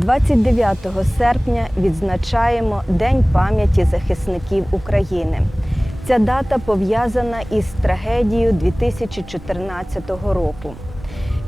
29 серпня відзначаємо День пам'яті захисників України. Ця дата пов'язана із трагедією 2014 року.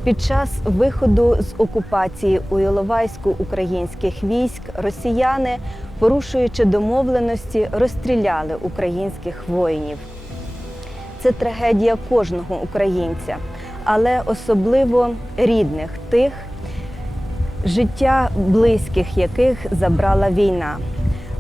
Під час виходу з окупації у Іловайську українських військ росіяни, порушуючи домовленості, розстріляли українських воїнів. Це трагедія кожного українця, але особливо рідних тих, життя близьких яких забрала війна.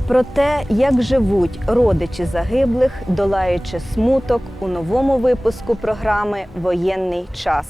Про те, як живуть родичі загиблих, долаючи смуток у новому випуску програми Воєнний час.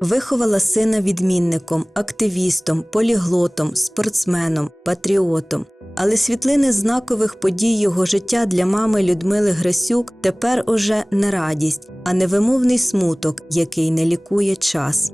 Виховала сина відмінником, активістом, поліглотом, спортсменом, патріотом. Але світлини знакових подій його життя для мами Людмили Грасюк тепер уже не радість, а невимовний смуток, який не лікує час.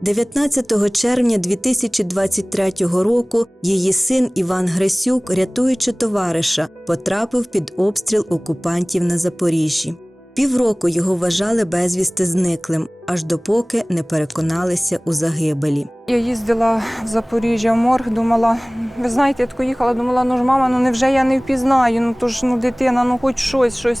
19 червня 2023 року її син Іван Грасюк, рятуючи товариша, потрапив під обстріл окупантів на Запоріжжі. Півроку його вважали безвісти зниклим, аж допоки не переконалися у загибелі. Я їздила в Запоріжжя в морг, думала, ви знаєте, я тако їхала, думала, ну ж мама, ну невже я не впізнаю, ну то ж ну дитина, ну хоч щось, щось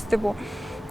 типу.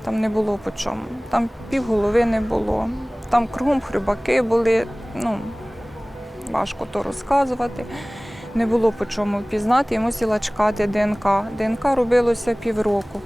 Там не було по чому. Там півголови не було, там кругом хрюбаки були, ну важко то розказувати. Не було по чому впізнати, я мусила чекати ДНК. ДНК робилося півроку.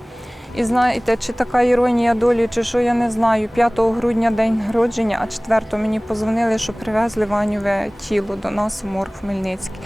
І знаєте, чи така іронія долі, чи що я не знаю. 5 грудня день народження, а 4 мені позвонили, що привезли Ванюве тіло до нас у морг Хмельницький.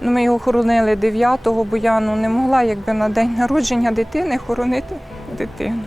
Ну, ми його хоронили 9-го, бо я ну, не могла якби на день народження дитини хоронити дитину.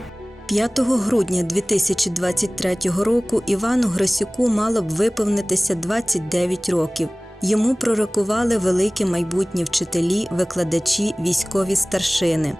5 грудня 2023 року Івану Гросюку мало б виповнитися 29 років. Йому пророкували великі майбутні вчителі, викладачі, військові старшини.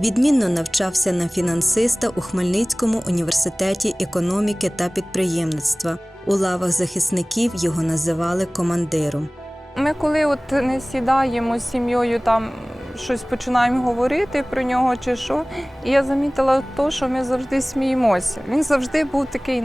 Відмінно навчався на фінансиста у Хмельницькому університеті економіки та підприємництва. У лавах захисників його називали командиром. Ми коли от не сідаємо з сім'єю, там щось починаємо говорити про нього чи що, і я замітила то, що ми завжди сміємося. Він завжди був такий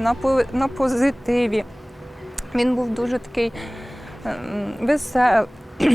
на, позитиві. Він був дуже такий ем, весел,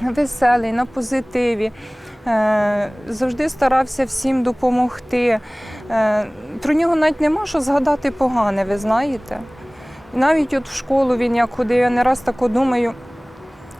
веселий, на позитиві. Е, Завжди старався всім допомогти. Е, Про нього навіть нема що згадати погане, ви знаєте. Навіть от в школу він як ходив, я не раз тако думаю,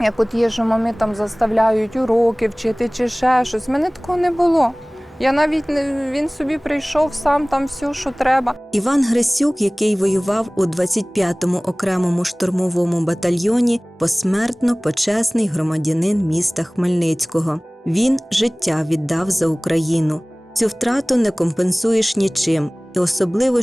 як от є, що мами там заставляють уроки вчити чи ще щось. Мене такого не було. Я навіть не він собі прийшов сам там все, що треба. Іван Грисюк, який воював у 25-му окремому штурмовому батальйоні, посмертно почесний громадянин міста Хмельницького. Він життя віддав за Україну. Цю втрату не компенсуєш нічим, і особливо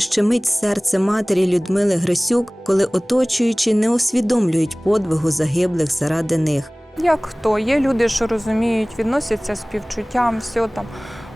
щемить серце матері Людмили Грисюк, коли оточуючі не усвідомлюють подвигу загиблих заради них. Як хто? Є люди, що розуміють, відносяться співчуттям, все там.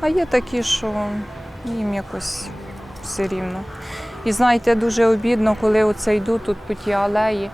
А є такі, що їм якось все рівно. І знаєте, дуже обідно, коли оце йду тут по тій алеї,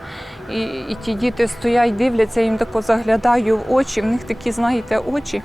і, і ті діти стоять, дивляться, їм тако заглядаю в очі, в них такі, знаєте, очі.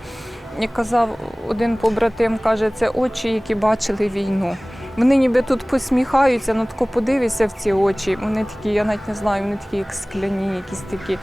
Як казав один побратим, каже, це очі, які бачили війну. Вони ніби тут посміхаються, ну тако подивися в ці очі. Вони такі, я навіть не знаю, вони такі, як скляні, якісь такі.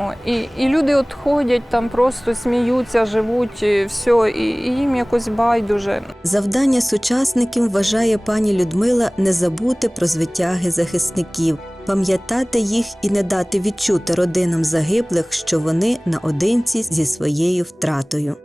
О, і, і люди от ходять там, просто сміються, живуть, і все, і, і їм якось байдуже. Завдання сучасників вважає пані Людмила не забути про звитяги захисників, пам'ятати їх і не дати відчути родинам загиблих, що вони наодинці зі своєю втратою.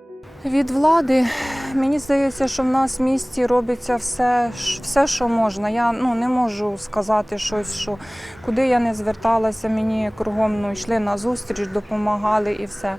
Від влади мені здається, що в нас в місті робиться все, все, що можна. Я ну, не можу сказати щось, що куди я не зверталася, мені кругом ну, йшли на зустріч, допомагали і все.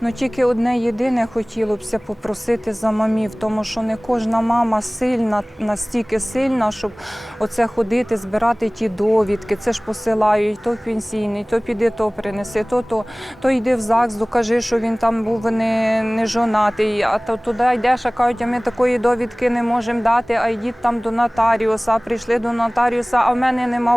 Ну тільки одне єдине хотілося б попросити за мамів, тому що не кожна мама сильна, настільки сильна, щоб оце ходити, збирати ті довідки. Це ж посилають то пенсійний, то піди, то принеси, то то, то йди в ЗАГС, докажи, що він там був не, не жонатий, а то туди йдеш, а кажуть, а ми такої довідки не можемо дати, а йдіть там до нотаріуса, прийшли до нотаріуса, а в мене нема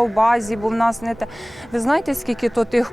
в базі, бо в нас не те. Ви знаєте, скільки то тих,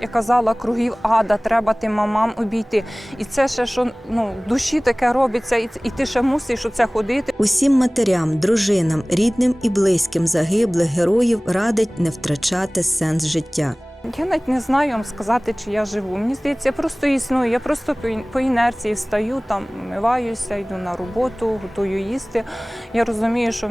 я казала, кругів ада треба тим мамам обійти. І це ще що ну, душі таке робиться, і, і ти ще мусиш оце ходити. Усім матерям, дружинам, рідним і близьким загиблих героїв радить не втрачати сенс життя. Я навіть не знаю вам сказати, чи я живу. Мені здається, я просто існую. Я просто по по інерції встаю, там вмиваюся, йду на роботу, готую їсти. Я розумію, що в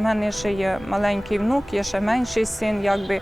мене ще є маленький внук, є ще менший син. Якби,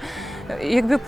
якби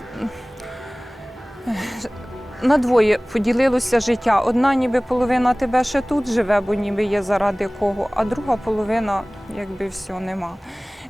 на двоє поділилося життя. Одна ніби половина тебе ще тут живе, бо ніби є заради кого, а друга половина, якби все нема.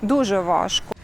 Дуже важко.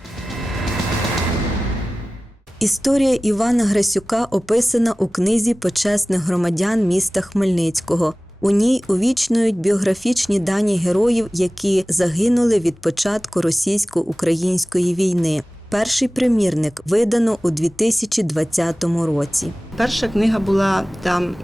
Історія Івана Грасюка описана у книзі почесних громадян міста Хмельницького. У ній увічнюють біографічні дані героїв, які загинули від початку російсько-української війни. Перший примірник видано у 2020 році. Перша книга була там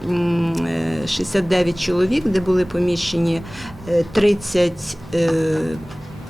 е, 69 чоловік, де були поміщені е, 30 е,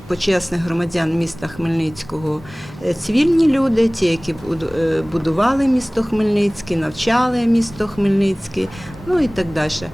почесних громадян міста Хмельницького, е, цивільні люди, ті, які е, будували місто Хмельницький, навчали місто Хмельницький, ну і так далі.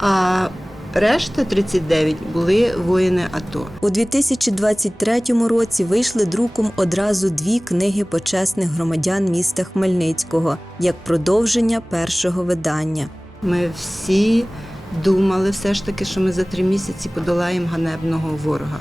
А решта 39 були воїни АТО. У 2023 році вийшли друком одразу дві книги почесних громадян міста Хмельницького як продовження першого видання. Ми всі думали все ж таки, що ми за три місяці подолаємо ганебного ворога.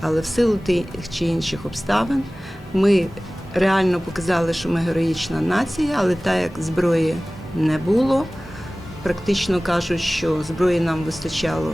Але в силу тих чи інших обставин ми реально показали, що ми героїчна нація, але так як зброї не було, практично кажуть, що зброї нам вистачало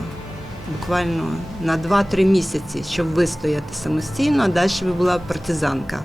буквально на 2-3 місяці, щоб вистояти самостійно, а далі була партизанка.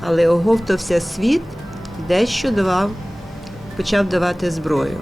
Але оговтався світ, дещо давав, почав давати зброю.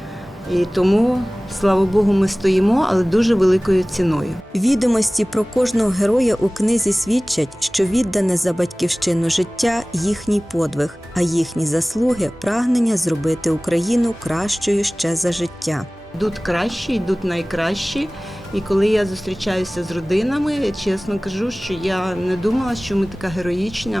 І тому, слава Богу, ми стоїмо, але дуже великою ціною. Відомості про кожного героя у книзі свідчать, що віддане за батьківщину життя їхній подвиг, а їхні заслуги прагнення зробити Україну кращою ще за життя. Йдуть кращі, йдуть найкращі. І коли я зустрічаюся з родинами, чесно кажу, що я не думала, що ми така героїчна,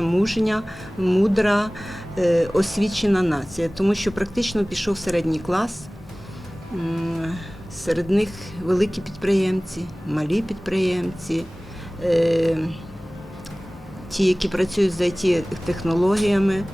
мужня, мудра, е, освічена нація, тому що практично пішов середній клас. М, Серед них великі підприємці, малі підприємці, е, ті, які працюють з it технологіями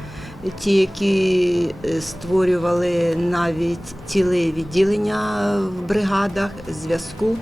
ті, які е, створювали навіть ціле відділення в бригадах зв'язку.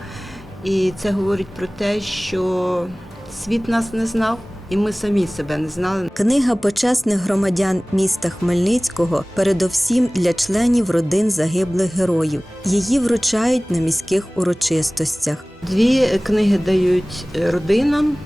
І це говорить про те, що світ нас не знав, і ми самі себе не знали. Книга почесних громадян міста Хмельницького передовсім для членів родин загиблих героїв. Її вручають на міських урочистостях. Дві книги дають е, родинам.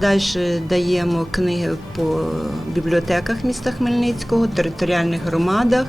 Далі даємо книги по бібліотеках міста Хмельницького, територіальних громадах,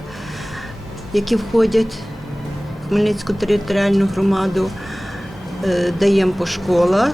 які входять в Хмельницьку територіальну громаду. Е, Даємо по школах,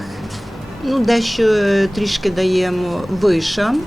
ну, дещо е, трішки даємо вишам.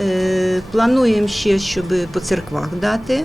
Е, Плануємо ще, щоб по церквах дати.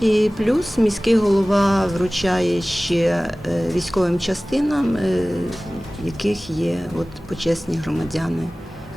І плюс міський голова вручає ще е, військовим частинам, яких є от почесні громадяни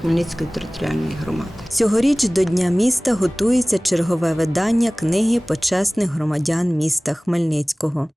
Хмельницької територіальної громади. Цьогоріч до Дня міста готується чергове видання книги почесних громадян міста Хмельницького.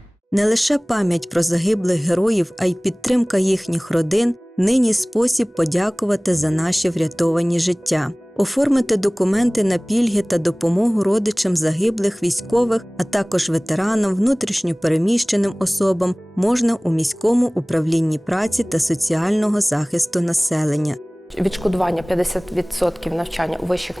Не лише пам'ять про загиблих героїв, а й підтримка їхніх родин нині спосіб подякувати за наші врятовані життя. Оформити документи на пільги та допомогу родичам загиблих військових, а також ветеранам, внутрішньо переміщеним особам можна у міському управлінні праці та соціального захисту населення. Відшкодування 50% навчання у вищих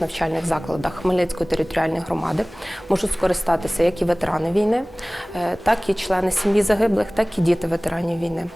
навчальних закладах Хмельницької територіальної громади можуть скористатися як і ветерани війни, е, так і члени сім'ї загиблих, так і діти ветеранів війни.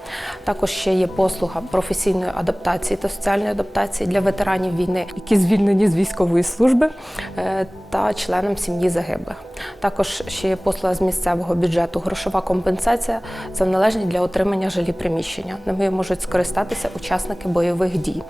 Також ще є послуга професійної адаптації та соціальної адаптації для ветеранів війни, які звільнені з військової служби е, та членам сім'ї загиблих. Також ще є послуга з місцевого бюджету, грошова компенсація за належність для отримання жилі приміщення. Ними можуть скористатися учасники бойових дій.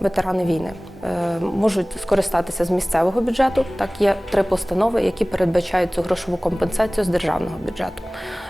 Ветерани війни е, можуть скористатися з місцевого бюджету. Так є три постанови, які передбачають цю грошову компенсацію з державного бюджету.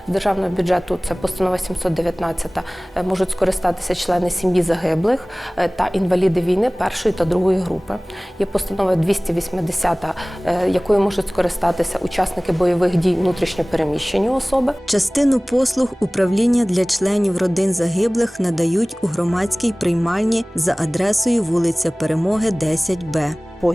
З державного бюджету це постанова 719, е, можуть скористатися члени сім'ї загиблих е, та інваліди війни першої та другої групи. Є постанова 280, е, якою можуть скористатися учасники бойових дій внутрішньопереміщені особи. Частину послуг управління для членів родин загиблих надають у громадській приймальні за адресою вулиця Перемоги, 10Б. По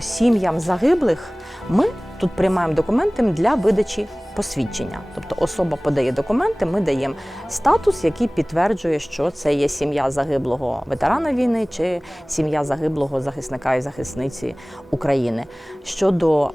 сім'ям загиблих ми тут приймаємо документи для видачі посвідчення. Тобто особа подає документи, ми даємо статус, який підтверджує, що це є сім'я загиблого ветерана війни чи сім'я загиблого захисника і захисниці України. Щодо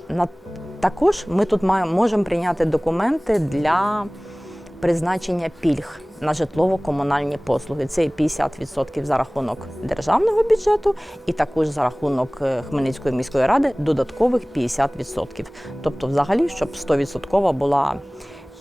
також ми тут маємо можемо прийняти документи для призначення пільг на житлово-комунальні послуги. Це 50% за рахунок державного бюджету і також за рахунок е, Хмельницької міської ради додаткових 50%. Тобто, взагалі, щоб 100% була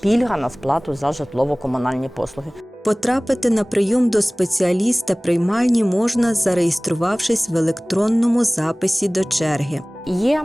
пільга на сплату за житлово-комунальні послуги. Потрапити на прийом до спеціаліста приймальні можна, зареєструвавшись в електронному записі до черги. Є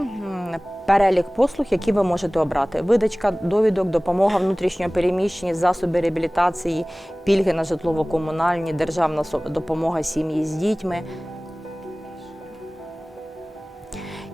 перелік послуг, які ви можете обрати: видачка довідок, допомога внутрішньо переміщені, засоби реабілітації, пільги на житлово-комунальні, державна допомога сім'ї з дітьми.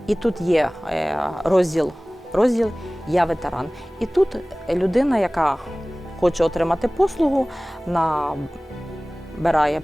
І тут є е, розділ, розділ Я ветеран. І тут людина, яка хоче отримати послугу, набирає,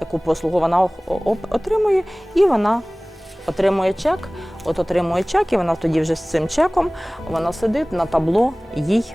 яку послугу вона отримує, і вона отримує чек. От отримує чек, і вона тоді вже з цим чеком вона сидить на табло, їй,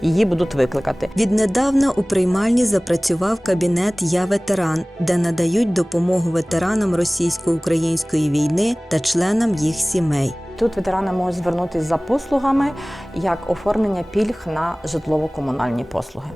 її будуть викликати. Віднедавна у приймальні запрацював кабінет Я ветеран, де надають допомогу ветеранам російсько-української війни та членам їх сімей. Тут ветерани можуть звернутися за послугами як оформлення пільг на житлово-комунальні послуги.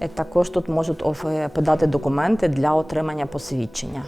Е, Також тут можуть е, подати документи для отримання посвідчення.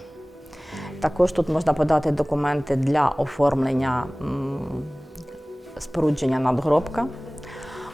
Також тут можна подати документи для оформлення спорудження надгробка.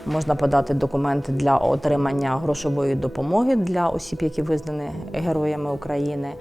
Можна подати документи для отримання грошової допомоги для осіб, які визнані героями України.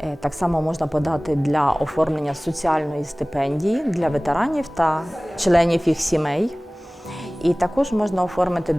Е, Так само можна подати для оформлення соціальної стипендії для ветеранів та членів їх сімей. І також можна оформити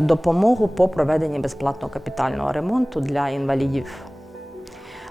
допомогу по проведенні безплатного капітального ремонту для інвалідів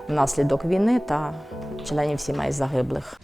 внаслідок війни та членів сімей загиблих.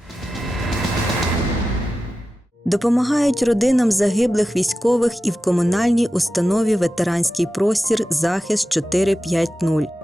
Допомагають родинам загиблих військових і в комунальній установі ветеранський простір Захист 450.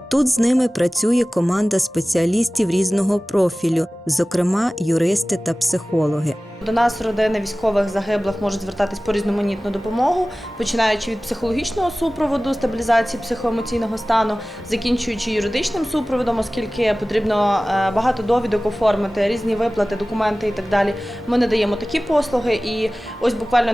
Тут з ними працює команда спеціалістів різного профілю, зокрема юристи та психологи. До нас родини військових загиблих можуть звертатись по різноманітну допомогу, починаючи від психологічного супроводу, стабілізації психоемоційного стану, закінчуючи юридичним супроводом, оскільки потрібно е, багато довідок оформити, різні виплати, документи і так далі. Ми надаємо такі послуги. І ось буквально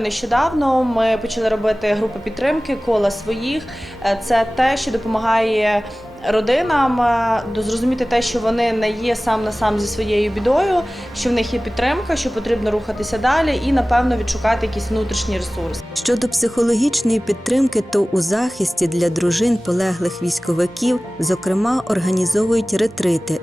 нещодавно ми почали робити групи підтримки, кола своїх. Е, Це те, що допомагає родинам е, зрозуміти те, що вони не є сам на сам зі своєю бідою, що в них є підтримка, що потрібно рухатися далі, і напевно відшукати якийсь внутрішній ресурс. Щодо психологічної підтримки, то у захисті для дружин полеглих військовиків, зокрема, організовують ретрити,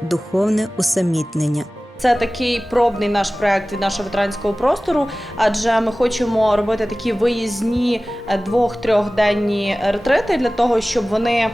духовне усамітнення. Це такий пробний наш проект від нашого ветеранського простору, адже ми хочемо робити такі виїзні е, двох-трьохденні ретрити для того, щоб вони.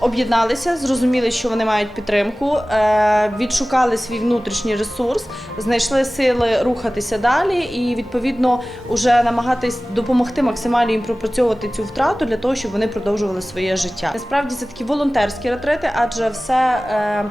Об'єдналися, зрозуміли, що вони мають підтримку, е, відшукали свій внутрішній ресурс, знайшли сили рухатися далі і відповідно вже намагатись допомогти максимально їм пропрацьовувати цю втрату для того, щоб вони продовжували своє життя. Насправді це такі волонтерські ретрити, адже все. е,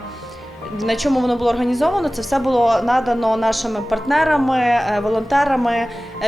на чому воно було організовано? Це все було надано нашими партнерами, е, волонтерами.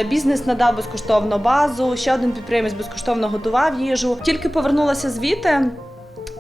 Бізнес надав безкоштовно базу. Ще один підприємець безкоштовно готував їжу. Тільки повернулася звідти.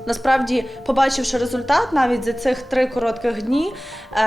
Насправді, побачивши результат навіть за цих три коротких дні, е,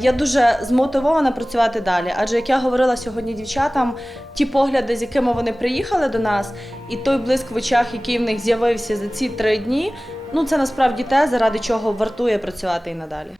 я дуже змотивована працювати далі. Адже як я говорила сьогодні дівчатам, ті погляди, з якими вони приїхали до нас, і той блиск в очах, який в них з'явився за ці три дні, ну це насправді те, заради чого вартує працювати і надалі.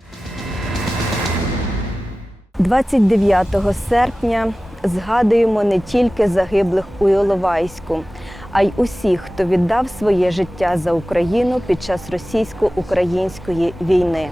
29 серпня згадуємо не тільки загиблих у Іловайську, а й усіх, хто віддав своє життя за Україну під час російсько-української війни.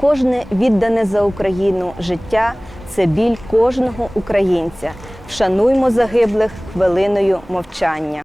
кожне віддане за Україну життя це біль кожного українця. Вшануймо загиблих хвилиною мовчання.